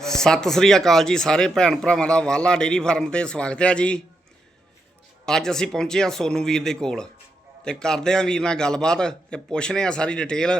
ਸਤਿ ਸ੍ਰੀ ਅਕਾਲ ਜੀ ਸਾਰੇ ਭੈਣ ਭਰਾਵਾਂ ਦਾ ਵਾਲਾ ਡੇਰੀ ਫਾਰਮ ਤੇ ਸਵਾਗਤ ਹੈ ਜੀ। ਅੱਜ ਅਸੀਂ ਪਹੁੰਚੇ ਹਾਂ ਸੋਨੂ ਵੀਰ ਦੇ ਕੋਲ ਤੇ ਕਰਦੇ ਹਾਂ ਵੀਰ ਨਾਲ ਗੱਲਬਾਤ ਤੇ ਪੁੱਛਨੇ ਆ ਸਾਰੀ ਡਿਟੇਲ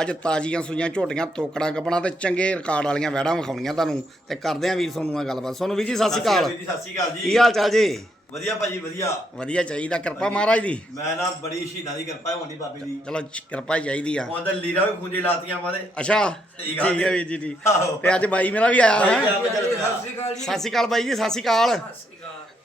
ਅੱਜ ਤਾਜ਼ੀਆਂ ਸੂਈਆਂ ਝੋਟੀਆਂ ਤੋਕੜਾਂ ਕੱਪਣਾ ਤੇ ਚੰਗੇ ਰਿਕਾਰਡ ਵਾਲੀਆਂ ਵੈੜਾਂ ਵਿਖਾਉਣੀਆਂ ਤੁਹਾਨੂੰ ਤੇ ਕਰਦੇ ਹਾਂ ਵੀਰ ਸੋਨੂ ਨਾਲ ਗੱਲਬਾਤ। ਸੋਨੂ ਵੀਰ ਜੀ ਸਤਿ ਸ੍ਰੀ ਅਕਾਲ। ਸਤਿ ਸ਼੍ਰੀ ਅਕਾਲ ਕੀ ਜੀ। ਹਾਲ ਚਾਲ ਜੀ? ਵਧੀਆ ਭਾਜੀ ਵਧੀਆ। ਵਧੀਆ ਚਾਹੀਦਾ ਕਿਰਪਾ ਮਹਾਰਾਜ ਦੀ। ਮੈਂ ਨਾ ਬੜੀ ਸ਼ਹੀਦਾਂ ਦੀ ਕਿਰਪਾ ਹੋਣੀ ਬਾਬੇ ਦੀ। ਚਲੋ ਕਿਰਪਾ ਹੀ ਚਾਹੀਦੀ ਆ। ਉਹਦਾ ਲੀਰਾ ਵੀ ਖੁੰਝੇ ਲਾਤੀਆਂ ਵਾਦੇ ਅੱਛਾ ਠੀਕ ਜੀ। ਵੀਰ ਜੀ ਠੀਕ। ਆਹੋ। ਤੇ ਅੱਜ ਬਾਈ ਮੇਰਾ ਵੀ ਆਇਆ ਹੈ। ਸਤਿ ਸ੍ਰੀ ਅਕਾਲ ਜੀ। ਸਤਿ ਸ਼੍ਰੀ ਅਕਾਲ ਬਾਈ ਜੀ ਸਤਿ ਸ਼੍ਰੀ ਅਕਾਲ। ਸਤਿ ਸ੍ਰੀ ਅਕਾਲ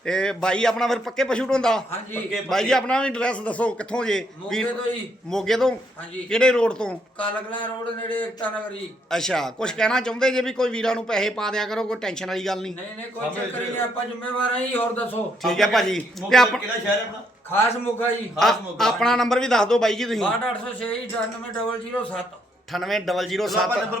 ਤੇ ਬਾਈ ਆਪਣਾ ਫਿਰ ਪੱਕੇ ਪਸ਼ੂ ਢੋਂਦਾ? ਹਾਂਜੀ। ਬਾਈ ਜੀ ਆਪਣਾ ਵੀ ਐਡਰੈਸ ਦੱਸੋ ਕਿੱਥੋਂ ਜੇ? ਮੋਗੇ ਤੋਂ ਜੀ। ਮੋਗੇ ਤੋਂ? ਹਾਂਜੀ। ਕਿਹੜੇ ਰੋਡ ਤੋਂ? ਕਾਲਗਲਾ ਰੋਡ ਨੇੜੇ ਏਕਤਾ ਨਗਰ ਜੀ। ਅੱਛਾ ਕੁਝ ਕਹਿਣਾ ਚਾਹੁੰਦੇ ਜੇ ਵੀ ਕੋਈ ਵੀਰਾਂ ਨੂੰ ਪੈਸੇ ਪਾ ਦਿਆ ਕਰੋ ਕੋਈ ਟੈਨਸ਼ਨ ਵਾਲੀ ਗੱਲ ਨਹੀਂ? ਨਹੀਂ ਨਹੀਂ ਕੋਈ ਚੱਕਰ ਨਹੀਂ ਆਪਾਂ ਜ਼ਿੰਮੇਵਾਰ ਹਾਂ ਜੀ ਹੋਰ ਦੱਸੋ? ਠੀਕ ਹੈ ਭਾਜੀ। ਤੇ ਮੋਗੇ ਆਪ- ਕਿਹੜਾ ਸ਼ਹਿਰ ਹੈ ਆਪਣਾ? ਖਾਸ ਮੁੱਗਾ ਜੀ। ਖਾਸ ਮੋਗਾ ਆਪਣਾ ਨੰਬਰ ਵੀ ਦੱਸ ਦਿਓ ਬਾਈ ਜੀ ਤੁਸੀਂ। 6806 99007 ਚਲੋ ਆਪਾਂ 98007 ਨੰਬਰ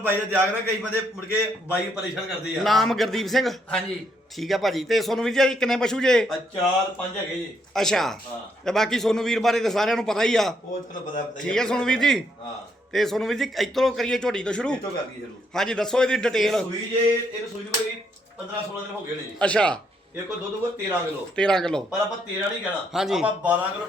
ਬਾਈ ਦਾ ਨਾ ਕਈ ਬੰਦੇ ਮੁੜ ਕੇ ਬਾਈ ਪਰੇਸ਼ਾਨ ਕਰਦੇ ਆ। ਨਾਮ ਗੁਰਦੀਪ ਸਿੰਘ। ਹਾਂਜੀ। ਠੀਕ ਹੈ ਭਾਜੀ ਤੇ ਸੋਨੂ ਵੀਰ ਜੀ ਕਿੰਨੇ ਪਸ਼ੂ ਜੇ? ਆ ਚਾਰ ਪੰਜ ਹੈਗੇ ਜੀ। ਅੱਛਾ। ਹਾਂ। ਤੇ ਬਾਕੀ ਸੋਨੂ ਵੀਰ ਬਾਰੇ ਤਾਂ ਸਾਰਿਆਂ ਨੂੰ ਪਤਾ ਹੀ ਆ। ਉਹ ਤੁਹਾਨੂੰ ਪਤਾ ਪਤਾ ਹੀ ਠੀਕ ਹੈ ਸੋਨੂ ਵੀਰ ਜੀ? ਹਾਂ। ਤੇ ਸੋਨੂ ਵੀਰ ਜੀ ਇੱਧਰੋਂ ਕਰੀਏ ਝੋਟੀ ਤੋਂ ਸ਼ੁਰੂ? ਕਿੱਥੋਂ ਕਰ ਲਈਏ ਸ਼ੁਰੂ ਹਾਂਜੀ ਦੱਸੋ ਇਹਦੀ ਇਹ ਡਿਟੇਲ ਸੂਈ ਜੇ ਇਹਨੂੰ ਸੂਈ ਨੂੰ ਕੋਈ 15 16 ਦਿਨ ਹੋ ਗਏ ਨੇ ਜੀ। ਅੱਛਾ। ਇਹ ਕੋਈ ਦੁੱਧ ਕੋ 13 ਕਿਲੋ। 13 ਕਿਲੋ। ਪਰ ਆਪਾਂ 13 ਨਹੀਂ ਕਹਿਣਾ। ਹਾਂਜੀ। ਆਪਾਂ 12 ਕਿਲੋ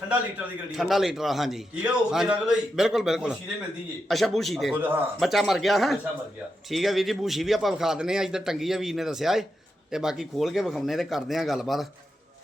ਠੰਡਾ ਲੀਟਰ ਦੀ ਗੱਡੀ ਠੰਡਾ ਲੀਟਰ ਆ, ਹਾਂਜੀ। ਠੀਕ ਹੈ ਉਹ ਹਾਂਜੀ। 13 ਕਿਲੋ ਹੀ। ਬਿਲਕੁਲ ਬਿਲਕੁਲ। ਖੁਸ਼ੀ ਦੇ ਮਿਲਦੀ ਜੀ। ਅੱਛਾ ਬੂਸ਼ੀ ਤੇ ਖੁਦ, ਹਾਂ। ਬੱਚਾ ਮਰ ਗਿਆ ਹੈ। ਅੱਛਾ ਮਰ ਗਿਆ। ਠੀਕ ਹੈ ਵੀਰ ਜੀ ਬੂਸ਼ੀ ਵੀ ਆਪਾਂ ਵਿਖਾ ਦਿੰਨੇ ਆ ਇੱਧਰ ਟੰਗੀ ਆ ਵੀਰ ਨੇ ਦੱਸਿਆ ਏ। ਤੇ ਬਾਕੀ ਖੋਲ ਕੇ ਵਿਖਾਉਨੇ ਤੇ ਕਰਦੇ ਆ ਗੱਲਬਾਤ।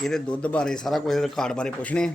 ਇਹਦੇ ਦੁੱਧ ਬਾਰੇ ਸਾਰਾ ਕੁਝ ਰਿਕਾਰਡ ਬਾਰੇ ਪੁੱਛਣੇ ਆ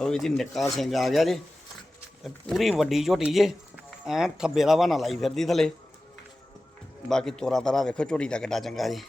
ਉਹ ਵੀਰ ਜੀ ਨਿੱਕਾ ਸਿੰਘ ਆ ਗਿਆ ਜੇ। ਤੇ ਪੂਰੀ ਵੱਡੀ ਝੋਟੀ ਜੇ। ਐ ਥੱਬੇ ਦਾ ਬਹਾਨਾ ਲਾਈ ਫਿਰਦੀ ਥਲੇ। ਬਾਕੀ ਤੋਰਾ ਤਾਰਾ ਵੇਖੋ ਝੋਟੀ ਦਾ ਕਿੱਡਾ ਚੰਗਾ ਜੀ।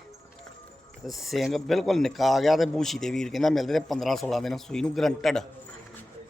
ਤੇ ਸਿੰਘ ਬਿਲਕੁਲ ਨਿੱਕਾ ਆ ਗਿਆ ਤੇ ਬੂਸ਼ੀ ਦੇ ਵੀਰ ਕਹਿੰਦਾ ਮਿਲਦੇ ਤੇ 15 16 ਦਿਨ ਸੂਈ ਨੂੰ ਗਰੰਟਡ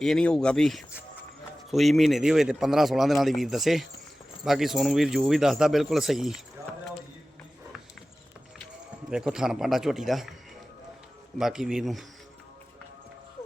ਇਹ ਨਹੀਂ ਹੋਊਗਾ ਵੀ ਸੂਈ ਮਹੀਨੇ ਦੀ ਹੋਵੇ ਤੇ 15 16 ਦਿਨਾਂ ਦੀ ਵੀਰ ਦੱਸੇ। ਬਾਕੀ ਸੋਨੂੰ ਵੀਰ ਜੋ ਵੀ ਦੱਸਦਾ ਬਿਲਕੁਲ ਸਹੀ। ਵੇਖੋ ਥਣ ਪਾਂਡਾ ਝੋਟੀ ਦਾ। ਬਾਕੀ ਵੀਰ ਨੂੰ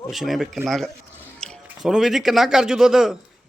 ਪੁੱਛਣੇ ਵੀ ਕਿੰਨਾ ਸੋਨੂੰ ਵੀਰ ਜੀ ਕਿੰਨਾ ਕਰ ਜੂ ਦੁੱਧ?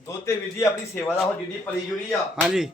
ਦੁੱਧ ਤੇ ਵੀਰ ਜੀ ਆਪਣੀ ਸੇਵਾ ਦਾ ਹੋ ਜਿਹੜੀ ਪਲੀ ਜੁੜੀ ਆ। ਹਾਂਜੀ।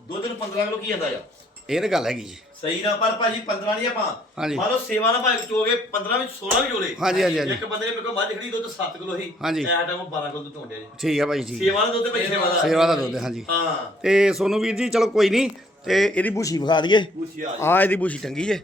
ਦੁੱਧ ਨੂੰ 15 ਕਿਲੋ ਕੀ ਆਂਦਾ ਆ? ਇਹ ਤਾਂ ਗੱਲ ਹੈਗੀ ਜੀ। ਸਹੀ ਨਾ ਪਰ ਭਾਜੀ 15 ਨਹੀਂ ਆਪਾਂ। ਹਾਂਜੀ। ਮੰਨ ਲਓ ਸੇਵਾ ਨਾ ਭਾਵੇਂ ਚੋਗੇ 15 ਵਿੱਚ 16 ਵੀ ਜੋੜੇ ਹਾਂਜੀ, ਹਾਂਜੀ, ਹਾਂਜੀ। ਇੱਕ ਬੰਦੇ ਨੇ ਮੇਰੇ ਕੋਲ ਮੱਝ ਖੜੀ ਦੁੱਧ 7 ਕਿਲੋ ਹੀ ਹਾਂਜੀ। ਐ ਟਾਈਮ 12 ਕਿਲੋ ਦੁੱਧ ਚੋਂਡਿਆ ਜੀ। ਠੀਕ ਹੈ ਭਾਈ ਜੀ ਸੇਵਾ ਦਾ ਦੁੱਧ ਭਾਈ ਸੇਵਾ ਦਾ ਸੇਵਾ ਦਾ ਦੁੱਧ ਹਾਂਜੀ। ਹਾਂ। ਤੇ ਸੋਨੂੰ ਵੀਰ ਜੀ ਚਲੋ ਕੋਈ ਨਹੀਂ ਤੇ ਇਹਦੀ ਬੂਸ਼ੀ ਵਿਖਾ ਦਈਏ। ਪੁੱਛਿਆ ਜੀ। ਆ ਇਹਦੀ ਬੂਸ਼ੀ ਟੰਗੀ ਜੇ।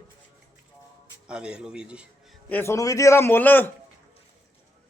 ਆ ਵੇਖ ਲਓ ਵੀਰ ਜੀ। ਤੇ ਸੋਨੂੰ ਵੀਰ ਜੀ ਇਹਦਾ ਮੁੱਲ?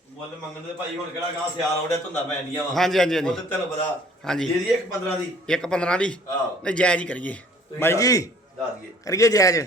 ਮੁੱਲ ਮੰਗਣ ਦੇ ਭਾਈ ਹੁਣ ਕਿਹੜਾ ਗਾਂ ਸਿਆਲ ਆਉੜਿਆ ਧੁੰਦਾ ਪੈਣੀਆਂ ਵਾ। ਹਾਂਜੀ, ਹਾਂਜੀ, ਹਾਂਜੀ। ਉਹ ਤੇ ਤੈਨੂੰ ਪਤਾ। ਹਾਂਜੀ। ਦੇ ਦੀ ਇੱਕ 15 ਦੀ। ਇੱਕ 15 ਦੀ। ਆਹੋ। ਨਹੀਂ ਜਾਇਜ਼ ਹੀ ਕਰੀਏ। ਬਾਈ ਜੀ। ਦੱਸ ਦਈਏ। ਕਰੀਏ ਜਾਇਜ਼।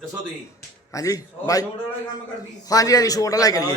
ਦੱਸੋ ਤੁਸੀਂ। ਹਾਂਜੀ ਬਾਈ। ਛੋੜ ਵਾਲਾ ਕੰਮ ਕਰਦੀ। ਹਾਂਜੀ ਹਾਂਜੀ ਛੋਟ ਵਾਲਾ ਹੀ ਕਰੀਏ।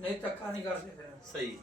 ਨਹੀਂ ਧੱਕਾ ਨਹੀਂ ਕਰਦੇ ਫਿਰ। ਸਹੀ।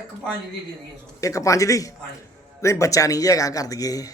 ਇੱਕ ਪੰਜ ਦੀ ਦੇ ਦਈਏ ਸੋ। ਇੱਕ ਪੰਜ ਦੀ? ਹਾਂਜੀ। ਨਹੀਂ ਬੱਚਾ ਨਹੀਂ ਹੈਗਾ ਕਰ ਦਈਏ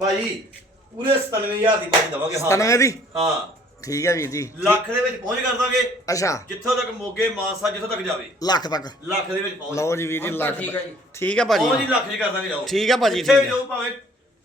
ਭਾਜੀ ਪੂਰੇ 97000 ਦੀ ਭਾਜੀ ਦਵਾਂਗੇ ਹਾਂ। 97 ਦੀ? ਹਾਂ। ਠੀਕ ਹੈ ਵੀਰ ਜੀ। ਲੱਖ ਦੇ ਵਿੱਚ ਪਹੁੰਚ ਕਰ ਦਾਂਗੇ। ਅੱਛਾ। ਜਿੱਥੋਂ ਤੱਕ ਮੋਗੇ ਮਾਨਸਾ ਜਿੱਥੋਂ ਤੱਕ ਜਾਵੇ। ਲੱਖ ਤੱਕ। ਲੱਖ ਦੇ ਵਿੱਚ ਪਹੁੰਚ ਲਓ ਜੀ ਵੀਰ ਜੀ ਲੱਖ ਠੀਕ ਹੈ ਜੀ। ਠੀਕ ਹੈ ਉਹ ਜੀ ਭਾਜੀ ਲੱਖ ਜੀ ਕਰ ਦਾਂਗੇ ਜਾਓ। ਠੀਕ ਹੈ ਭਾਜੀ, ਜਿੱਥੇ ਠੀਕ ਵੀ ਹੈ। ਜਾਓ ਭਾਵੇਂ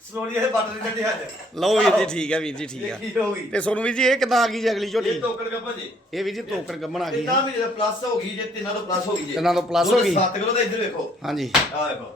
ਸਨੋਲੀ ਦੇ ਬਾਟਰ ਦੇ ਹੱਜ ਲਓ ਵੀਰ ਜੀ ਠੀਕ ਹੈ ਵੀਰ ਜੀ ਠੀਕ ਹੈ ਹੋਊਗੀ ਤੇ ਸੋਨੂੰ ਵੀਰ ਜੀ ਇਹ ਕਿਦਾਂ ਆ ਗਈ ਜੀ ਅਗਲੀ ਝੋਟੀ? ਇਹ ਟੋਕਰ ਗੱਪਾ ਜੀ। ਇਹ ਵੀਰ ਜੀ ਤੋਕਰ ਗੱਬਣ ਆ ਗਈ ਤਿੰਨਾਂ ਮਹੀਨੇ ਦਾ ਪਲੱਸ ਹੋ ਗਈ ਜੇ ਤਿੰਨਾਂ ਤੋਂ ਪਲੱਸ ਹੋ ਗਈ ਜੇ। ਤਿੰਨਾਂ ਤੋਂ plus ਹੋ ਗਈ। 7 ਕਿਲੋ ਦਾ ਇੱਧਰ ਵੇਖੋ। ਹਾਂਜੀ। ਆਹ ਵੇਖੋ।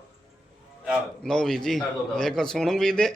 ਲਓ ਵੀਰ ਜੀ। ਦੇਖੋ ਸੋਨੂੰ ਵੀਰ ਦੇ।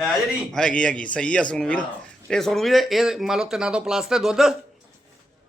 ਹੈ ਜਿਹੜੀ ਹੈਗੀ ਹੈਗੀ ਸਹੀ ਆ ਸੋਨੂੰ ਵੀਰ। ਹਾਂ। ਤੇ ਸੋਨੂੰ ਵੀਰ ਇਹ ਮੰਨ ਲਓ ਤਿੰਨਾਂ ਤੋਂ ਪਲੱਸ ਤੇ ਦੁੱਧ?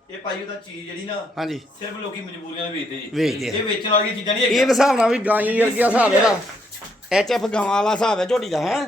ਇਹ ਭਾਈ ਉਹਦਾ ਚੀਜ਼ ਜਿਹੜੀ ਨਾ ਹਾਂਜੀ। ਸਿਰਫ ਲੋਕੀ ਮਜਬੂਰੀਆਂ ਨਾਲ ਵੇਚਦੇ ਜੀ। ਵੇਚਦੇ ਆ। ਇਹ ਵੇਚਣ ਵਾਲੀਆਂ ਚੀਜ਼ਾਂ ਨਹੀਂ ਇਹ ਹੈਗੀਆਂ। ਹਿਸਾਬ ਨਾਲ ਵੀ ਗਾਈ ਵਰਗਿਆ ਹਿਸਾਬ ਇਹਦਾ ਐਚ ਐਫ ਗਾਵਾਂ ਵਾਲਾ ਹਿਸਾਬ ਹੈ ਝੋਟੀ ਦਾ ਹੈ?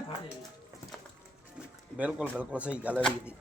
ਬਿਲਕੁਲ ਬਿਲਕੁਲ ਸਹੀ ਗੱਲ ਹੈ ਵੀਰ ਦੀ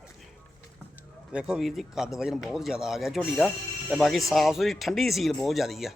ਦੇਖੋ ਵੀਰ ਜੀ ਕੱਦ ਵਜਨ ਬਹੁਤ ਜ਼ਿਆਦਾ ਆ ਗਿਆ ਝੋਟੀ ਦਾ ਤੇ ਬਾਕੀ ਸਾਫ਼ ਸੁਥਰੀ ਠੰਡੀ ਸੀਲ ਬਹੁਤ ਜ਼ਿਆਦੀ ਆ।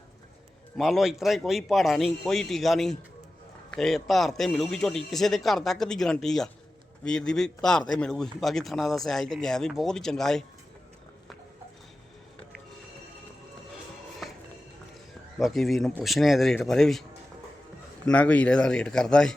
ਮੰਨ ਲਓ ਇਸ ਤਰ੍ਹਾਂ ਹੀ ਕੋਈ ਪਹਾੜਾ ਨਹੀਂ ਕੋਈ ਟੀਗਾ ਨਹੀਂ ਤੇ ਧਾਰ ਤੇ ਮਿਲੂਗੀ ਝੋਟੀ। ਕਿਸੇ ਦੇ ਘਰ ਤੱਕ ਦੀ ਗਾਰੰਟੀ ਆ। ਵੀਰ ਦੀ ਵੀ ਧਾਰ ਤੇ ਮਿਲੂਗੀ। ਬਾਕੀ ਥਣਾ ਦਾ ਸਾਈਜ਼ ਤੇ ਗਿਆ ਵੀ ਬਹੁਤ ਹੀ ਚੰਗਾ ਏ। ਬਾਕੀ ਵੀਰ ਨੂੰ ਪੁੱਛਣੇ ਆ ਇਹਦੇ ਰੇਟ ਬਾਰੇ ਵੀ। ਕਿੰਨਾ ਕੋਈ ਇਹਦਾ ਰੇਟ ਕਰਦਾ ਏ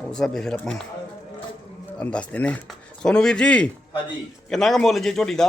ਉਸ ਹਿਸਾਬੇ ਫਿਰ ਆਪਾਂ ਤੁਹਾਨੂੰ ਦੱਸ ਦਿੰਨੇ। ਸੋਨੂੰ ਵੀਰ ਜੀ ਹਾਂਜੀ। ਕਿੰਨਾ ਕੁ ਮੁੱਲ ਜੇ ਝੋਟੀ ਦਾ?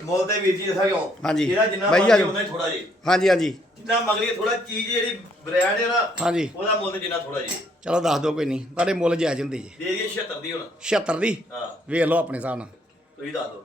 ਮੁੱਲ ਤੇ ਵੀਰ ਜੀ ਦੱਸਾਂ ਕਿਉਂ ਹਾਂਜੀ। ਇਹਦਾ ਜਿੰਨਾ ਬਾਈ ਮੰਗੇ ਆਜੋ। ਉਹਨਾਂ ਥੋੜਾ ਜੀ ਹਾਂਜੀ ਹਾਂਜੀ। ਜਿੰਨਾ ਮੰਗਲੀ ਥੋੜਾ ਚੀਜ਼ ਜਿਹੜੀ ਬ੍ਰਾਂਡ ਹੈ ਨਾ ਹਾਂਜੀ। ਉਹਦਾ ਮੁੱਲ ਤੇ ਜਿੰਨਾ ਥੋੜਾ ਜੀ ਚਲੋ ਦੱਸ ਦਿਓ ਕੋਈ ਨਹੀਂ ਤੁਹਾਡੇ ਮੁੱਲ ਜਾਇਜ਼ ਹੁੰਦੀ ਜੀ। ਦੇ ਦਈਏ 76 ਦੀ ਹੁਣ। 76 ਦੀ? ਹਾਂ। ਵੇਖ ਲਓ ਆਪਣੇ ਹਿਸਾਬ ਨਾਲ। ਤੁਸੀਂ ਦੱਸ ਦਿਓ।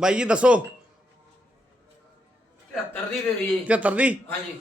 ਬਾਈ ਜੀ ਦੱਸੋ। 73 ਦੀ ਦੇ ਦਈਏ। 73 ਦੀ? ਹਾਂਜੀ।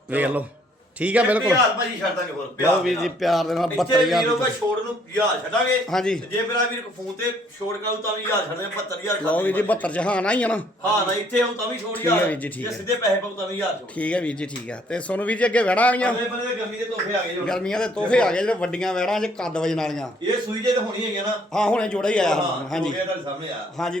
ਵੇਖ ਲਓ। ਠੀਕ ਹੈ ਬਿਲਕੁਲ। ਯਾਰ ਭਾਜੀ ਛੱਡ ਦਾਂਗੇ ਹੋਰ ਲਓ ਵੀਰ ਜੀ ਪਿਆਰ ਦੇ ਨਾਲ 72000 ਵੀਰੋ ਦੀ ਛੋੜ ਨੂੰ ਯਾਰ ਛੱਡਾਂਗੇ। ਹਾਂਜੀ। ਤੇ ਜੇ ਮੇਰਾ ਵੀਰ ਫੋਨ ਤੇ ਛੋੜ ਕਰਾਉ ਤਾਂ ਵੀ ਯਾਰ ਛੱਡਾਂਗੇ 72000 ਲਓ ਵੀਰ ਜੀ 72 ਚ ਹਾਂ ਨਾ ਹੀ ਆ ਨਾ। ਹਾਂ ਨਾ ਇੱਥੇ ਆਉ ਤਾਂ ਵੀ ਛੋੜ ਠੀਕ ਹੈ ਵੀਰ ਜੀ, ਠੀਕ ਜੇ ਹੈ। ਸਿੱਧੇ ਪੈਸੇ ਪਾਉ ਤਾਂ ਵੀ ਯਾਰ ਛੋੜ। ਠੀਕ ਹੈ ਵੀਰ ਜੀ ਠੀਕ ਹੈ ਤੇ ਸੋਨੂੰ ਵੀਰ ਜੀ ਅੱਗੇ ਵੈੜਾਂ ਆ ਗਈਆਂ ਅਗਲੇ ਬੰਦੇ ਦੇ ਗਰਮੀ ਦੇ ਤੋਹਫੇ ਆ ਗਏ ਜੋ ਗਰਮੀਆਂ ਦੇ ਤੋਹਫੇ ਆ ਗਏ ਜਿਹੜੇ ਵੱਡੀਆਂ ਵੈੜਾਂ ਜੇ ਕੱਦ ਵਜਣ ਵਾਲੀਆਂ। ਇਹ ਸੂਈ ਜੇ ਤਾਂ ਹੋਣੀ ਹੈਗੀ ਨਾ। ਹਾਂ ਹੁਣੇ ਜੋੜਾ ਹੀ ਆਇਆ ਹਾਂ ਹਾਂਜੀ। ਤੁਹਾਡੇ ਸਾਹਮਣੇ ਆ ਹਾਂਜੀ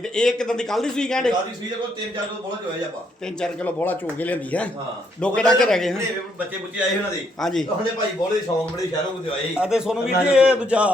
ਤੇ ਇਹ ਕਿਦਾਂ ਦੀ ਕੱਲ ਦੀ ਸੂਈ ਕਹਿੰਦੇ? ਸਾਡੀ ਸੂਈ ਦੇ ਕੋਲ 3-4 ਕਿਲੋ ਬੋਲਾ ਚੋਇਆ ਜਾਪਾ 3-4 ਕਿਲੋ ਬੋਲਾ ਚੋ ਕੇ ਲੈਂਦੀ ਹੈ। ਹਾਂ। ਡੋਕੇ ਡਾਕੇ ਰਹਿ ਗਏ ਹਾਂ ਬੱਚੇ ਬੁੱਚੇ ਆਏ ਉਹਨਾਂ ਦੇ। ਹਾਂਜੀ। ਉਹਨੇ ਭਾਈ ਬੋਲੇ ਦੇ ਸ਼ੌਂਕ ਬੜੇ ਸ਼ਹਿਰੋਂ ਦੇ ਆਏ। ਅਤੇ ਸੋਨੂੰ ਵੀਰ ਜੀ ਇਹ ਦੂਜਾ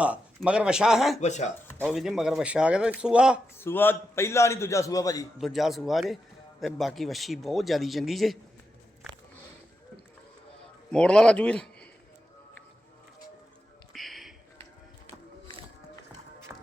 ਮਗਰ ਵਸ਼ਾ ਹੈ? ਬੱਚਾ ਉਹ ਵੀਰ ਜੀ ਮਗਰ ਵਸ਼ਾ ਆ ਗਿਆ ਤੇ ਸੂਆ? ਸੂਆ ਪਹਿਲਾ ਨਹੀਂ ਦੂਜਾ ਸੂਆ ਭਾਜੀ। ਦੂਜਾ ਸੂਆ ਜੇ ਤੇ ਬਾਕੀ ਵਸ਼ੀ ਬਹੁਤ ਜ਼ਿਆਦੀ ਚੰਗੀ ਜੇ। ਮੋੜ ਲਾ ਰਾਜੂ ਵੀਰ।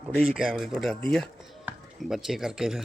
ਕੁੜੀ ਜੀ ਕੈਮਰੇ ਤੋਂ ਡਰਦੀ ਆ। ਬੱਚੇ ਕਰਕੇ ਫਿਰ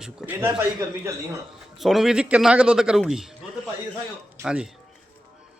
ਸ਼ੁਕਰ ਇਹਨਾਂ ਭਾਈ ਗਰਮੀ ਚੱਲਣੀ ਹੁਣ। ਸੋਨੂੰ ਵੀਰ ਜੀ ਕਿੰਨਾ ਕੁ ਦੁੱਧ ਕਰੂਗੀ? ਦੁੱਧ ਭਾਜੀ ਦੱਸਾਂਗੇ। ਹਾਂਜੀ।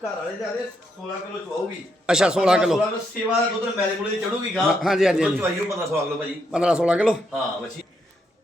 ਘਰ ਵਾਲੇ ਜਾਂਦੇ 16 ਕਿਲੋ ਚਵਾਉਗੀ ਅੱਛਾ 16 ਕਿਲੋ। 16 ਕਿਲੋ ਸੇਵਾ ਦਾ ਦੁੱਧ ਮੈਲੇ ਦੀ ਚੜੂਗੀ ਗਾਂ। ਹਾਂ, ਹਾਂਜੀ, ਹਾਂਜੀ, ਹਾਂਜੀ। ਚਵਾਈਓ 15 16 ਕਿਲੋ ਭਾਜੀ। 15 16 ਕਿਲੋ? ਹਾਂ ਬੱਚੀ।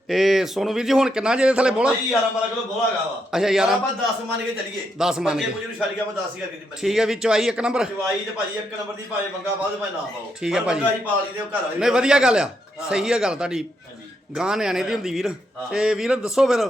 ਇਹ ਸੋਨੂੰ ਵੀਰ ਜੀ ਹੁਣ ਕਿੰਨਾ ਜੇ ਥੱਲੇ ਬੋਲਾ? ਭਾਜੀ 11 12 ਕਿਲੋ ਬੋਲਾ ਹੈਗਾ ਵਾ। ਅੱਛਾ, 11 ਆਪਾਂ 10 ਮੰਨ ਕੇ ਚੱਲੀਏ। 10 ਮੰਨ ਕੇ। ਬੱਚੇ ਨੂੰ ਛੱਡ ਗਿਆ ਆਪਾਂ 10 ਹੀ ਕਰਕੇ ਦੀ ਠੀਕ ਹੈ ਵੀ ਚਵਾਈ ਇੱਕ ਨੰਬਰ? ਚਵਾਈ ਤੇ ਭਾਜੀ ਇੱਕ ਨੰਬਰ ਦੀ ਭਾਵੇਂ ਮੰਗਾ ਬਾਅਦ ਭਾਵੇਂ ਨਾ ਪਾਓ। ਠੀਕ ਹੈ ਭਾਜੀ। ਮੰਗਾ ਹੀ ਪਾ ਲਈ ਦੇ ਘਰ ਵਾਲੇ ਨਹੀਂ ਵਧੀਆ ਗੱਲ ਆ। ਸਹੀ ਆ ਗੱਲ ਤੁਹਾਡੀ। ਹਾਂਜੀ। ਗਾਂ ਨਿਆਣੇ ਦੀ ਹੁੰਦੀ ਵੀਰ। ਤੇ ਵੀਰ ਦੱਸੋ ਫਿਰ।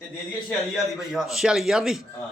ਤੇ ਦੇ ਦਈਏ 46000 ਦੀ ਭਾਈ ਹਾਂ। 46000 ਦੀ। ਹਾਂ।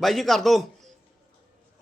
ਬਾਈ ਜੀ ਕਰ ਦੋ।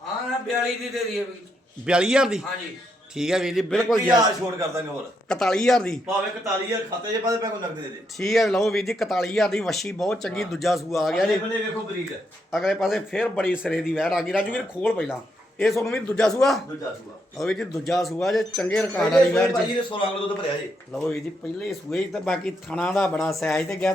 ਹਾਂ ਨਾ 42 ਦੀ ਦੇ ਦਈਏ ਵੀ। 42000 ਦੀ? ਹਾਂਜੀ। ਠੀਕ ਹੈ ਵੀਰ ਜੀ ਬਿਲਕੁਲ ਜੀ। ਯਾਰ ਛੋੜ ਕਰ ਦਾਂਗੇ ਹੋਰ। 41000 ਦੀ। ਭਾਵੇਂ 41000 ਖਾਤੇ ਜੇ ਪਾਦੇ ਪੈ ਕੋ ਨਗਦ ਦੇ ਦੇ ਠੀਕ ਹੈ ਲਓ ਵੀਰ ਜੀ 41000 ਦੀ ਵਸ਼ੀ ਬਹੁਤ ਚੰਗੀ ਦੂਜਾ ਸੂਆ ਆ ਗਿਆ ਜੀ। ਬਨੇ ਵੇਖੋ ਬਰੀਡ ਅਗਲੇ ਪਾਸੇ ਫੇਰ ਬੜੀ ਸਿਰੇ ਦੀ ਵੈੜ ਆ ਗਈ। ਰਾਜੂ ਵੀਰ ਖੋਲ ਪਹਿਲਾਂ। ਇਹ ਤੁਹਾਨੂੰ ਵੀ ਦੂਜਾ ਸੂਆ? ਦੂਜਾ ਸੂਆ। ਲਓ ਵੀਰ ਜੀ ਦੂਜਾ ਸੂਆ ਜੇ ਚੰਗੇ ਰਿਕਾਰਡ ਵਾਲੀ ਭਾਜੀ ਜੀ। ਨੇ 16 ਕਿਲੋ ਦੁੱਧ ਭਰਿਆ ਜੇ। ਲਓ ਵੀਰ ਜੀ ਪਹਿਲੇ ਸੂਏ ਤਾਂ ਬਾਕੀ ਥਣਾ ਦਾ ਬੜਾ ਸਾਈਜ਼ ਤੇ ਗਿਆ।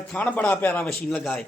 ਥਣ ਬੜਾ ਪਿਆਰਾ ਮਸ਼ੀਨ ਲਗਾਏ।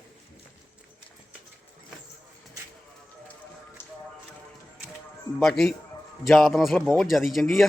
ਬਾਕੀ ਜਾਤ ਨਸਲ ਬਹੁਤ ਜ਼ਿਆਦੀ ਚੰਗੀ ਆ।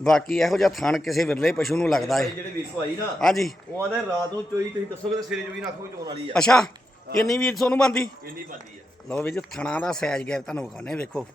ਬਾਕੀ ਇਹੋ ਜਿਹਾ ਥਣ ਕਿਸੇ ਵਿਰਲੇ ਪਸ਼ੂ ਨੂੰ ਲੱਗਦਾ ਏ। ਜਿਹੜੇ ਵੀਰ ਆਈ ਨਾ ਹਾਂਜੀ। ਉਹ ਆਂਦੇ ਰਾਤ ਨੂੰ ਚੋਈ ਤੁਸੀਂ ਦੱਸੋਗੇ ਤੇ ਸਵੇਰੇ ਚੋਈ ਨਾ ਆਖੋਗੇ ਚੋਣ ਵਾਲੀ ਆ। ਅੱਛਾ ਇੰਨੀ ਵੀਰ ਸੋਨੂੰ ਬੰਦੀ ਇੰਨੀ ਬੰਦੀ ਆ। ਲਓ ਵੀ ਜੀ ਥਣਾ ਦਾ ਸਾਈਜ਼ ਗਿਆ ਤੁਹਾਨੂੰ ਵਿਖਾਉਣੇ ਵੇਖੋ।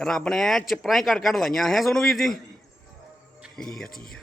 ਰੱਬ ਨੇ ਐਂ ਚਿਪਰਾਂ ਹੀ ਕੱਢ ਕੱਢ ਲਾਈਆਂ ਹੈ ਸੋਨੂੰ ਵੀਰ ਜੀ? ਠੀਕ ਹੈ ਠੀਕ ਕੇ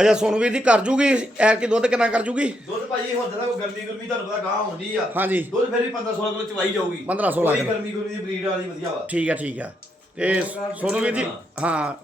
ਅੱਛਾ ਸੋਨੂੰ ਵੀਰ ਜੀ ਕਰ ਜੂਗੀ? ਐਰ ਕੀ ਦੁੱਧ ਕਿੰਨਾ ਕਰ ਜੂਗੀ? ਦੁੱਧ ਭਾਜੀ ਹੁੰਦਾ ਨਾ ਕੋਈ ਗਰਮੀ ਗਰਮੀ ਤੁਹਾਨੂੰ ਪਤਾ ਗਾਂ ਹੁੰਦੀ ਆ। ਹਾਂਜੀ। ਦੁੱਧ ਫਿਰ ਵੀ 15 16 ਕਿਲੋ ਚਵਾਈ ਜਾਊਗੀ। 15 16 ਕੋਈ ਕਿਲੋ। ਗਰਮੀ ਗਰਮੀ ਦੀ ਬਰੀਡ ਵਾਲੀ ਵਧੀਆ ਵਾ। ਠੀਕ ਹੈ ਠੀਕ ਹੈ ਤੇ ਸੋਨੂੰ ਵੀਰ ਜੀ ਹਾਂ।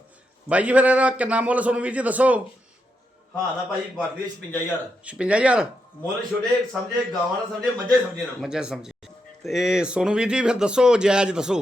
ਬਾਈ ਜੀ ਫਿਰ ਇਹਦਾ ਕਿੰਨਾ ਮੁੱਲ ਸੋਨੂੰ ਵੀਰ ਜੀ ਦੱਸੋ? ਹਾਂ ਨਾ ਭਾਜੀ ਬਾਟਲੀ 56000 56000 ਮੁੱਲ ਛੋਟੇ ਸਮਝੇ ਗਾਵਾਂ ਨਾ ਸਮਝੇ ਮੱਝੇ ਸਮਝੇ ਨਾ। ਮੱਝਾਂ ਸਮਝੇ। ਤੇ ਸੋਨੂੰ ਵੀਰ ਜੀ ਫਿਰ ਦੱਸੋ ਜਾਇਜ਼ ਦੱਸੋ।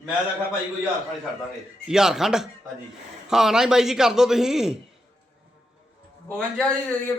ਮੈਂ ਤਾਂ ਆਖਿਆ ਭਾਈ ਕੋਈ ਹਜ਼ਾਰ ਖਾਣੇ ਛੱਡ ਦਾਂਗੇ। ਹਜ਼ਾਰ ਖੰਡ? ਹਾਂਜੀ। ਹਾਂ ਨਾ ਹੀ ਬਾਈ ਜੀ ਕਰ ਦੋ ਤੁਸੀਂ। 52 ਦੀ ਦੇ ਦਈਏ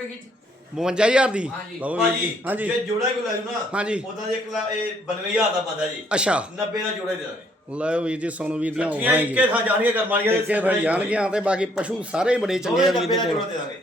52000 ਦੀ? ਹਾਂਜੀ। ਲਓ ਵੀਰ ਭਾਜੀ ਜੀ। ਹਾਂਜੀ। ਜੇ ਜੋੜਾ ਕੋਈ ਲੈ ਜੂ ਨਾ ਹਾਂਜੀ। ਉਦਾਂ ਦੇ ਇੱਕ ਲਾ ਇਹ 92000 ਦਾ ਪਾਦਾ ਜੀ। ਅੱਛਾ। 90 ਦਾ ਜੋੜਾ ਹੀ ਦੇ ਦਾਂਗੇ। ਲਓ ਵੀਰ ਜੀ ਸੋਨੂੰ ਵੀਰ ਦੀਆਂ ਹੋਣਗੀਆਂ। ਇੱਕੇ ਥਾਂ ਜਾਣਗੀਆਂ ਕਰਮਾਣੀਆਂ ਇੱਕੇ ਭਾਈ ਜਾਣਗੀਆਂ ਤੇ ਬਾਕੀ ਪਸ਼ੂ ਸਾਰੇ ਬੜੇ ਚੰਗੇ ਆ ਵੀਰ ਦੇ ਕੋਲ।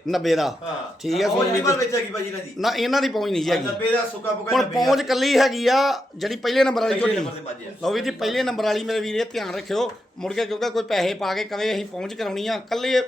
90 ਦਾ ਹਾਂ। ਠੀਕ ਹੈ ਸੋਨੂੰ ਵੀਰ ਜੀ। ਵਿੱਚ ਹੈਗੀ ਭਾਜੀ ਇਹਨਾਂ ਦੀ। ਨਾ ਇਹਨਾਂ ਦੀ ਪਹੁੰਚ ਨਹੀਂ ਜੀ ਹੈਗੀ। 90 ਦਾ ਸੁੱਕਾ ਪੁੱਕਾ ਹੁਣ ਪਹੁੰਚ ਕੱਲੀ ਹੈਗੀ ਆ ਜਿਹੜੀ ਪਹਿਲੇ ਨੰਬਰ ਵਾਲੀ ਪਹਿਲੇ ਝੋਟੀ ਨੰਬਰ ਤੇ ਬਾਜੀ ਆ। ਲਓ ਵੀਰ ਜੀ ਪਹਿਲੇ ਨੰਬਰ ਵਾਲੀ ਮੇਰੇ ਵੀਰ ਧਿਆਨ ਰੱਖਿਓ। ਮੁੜ ਕੇ ਕਿਉਂਕਿ ਕੋਈ ਪੈਸੇ ਪਾ ਕੇ ਕਵੇ ਅਸੀਂ ਪਹੁੰਚ ਕਰਾਉਣੀ ਆ। ਕੱਲੇ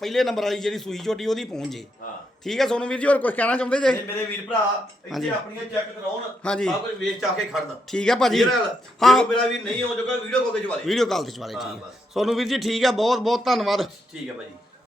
ਪਹਿਲੇ ਨੰਬਰ ਵਾਲੀ ਜਿਹੜੀ ਸੂਈ ਝੋਟੀ ਉਹਦੀ ਪਹੁੰਚ ਜੇ। ਹਾਂ। ਠੀਕ ਹੈ ਸੋਨੂੰ ਵੀਰ ਜੀ ਹੋਰ ਕੁਝ ਕਹਿਣਾ ਚਾਹੁੰਦੇ ਜੇ? ਮੇਰੇ ਵੀਰ ਭਰਾ ਹਾਂਜੀ। ਇੱਥੇ ਆਪਣੀਆਂ ਚੈੱਕ ਕਰਾਉਣ ਹਾਂਜੀ। ਆਪ ਵੇਚ ਚਾ ਕੇ ਖੜਨ ਠੀਕ ਹੈ ਭਾਜੀ। ਹਾਂ। ਹਾਂ ਮੇਰਾ ਵੀਰ ਨਹੀਂ ਹੋ ਜਾਊਗਾ ਵੀਡੀਓ ਕਾਲ ਤੇ ਜਵਾਲੇ ਵੀਡੀਓ ਕਾਲ ਤੇ ਚਵਾਲੇ ਹਾਂ, ਠੀਕ ਹੈ। ਬਸ। ਸੋਨੂੰ ਵੀਰ ਜੀ ਠੀਕ ਹੈ ਬਹੁਤ ਬਹੁਤ ਧੰਨਵਾਦ। ਠੀਕ ਹੈ ਭਾਜੀ।